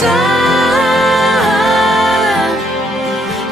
time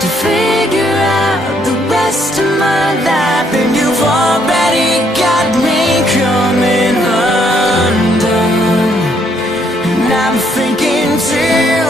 to figure out the rest of my life, and you've already got me coming undone. And I'm thinking too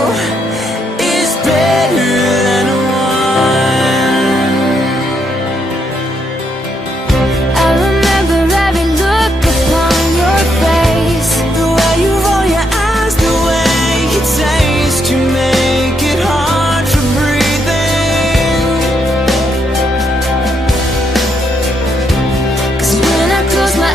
is better.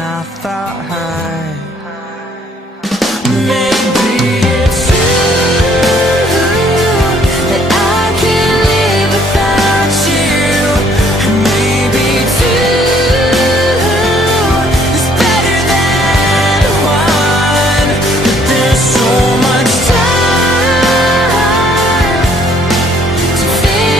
I thought her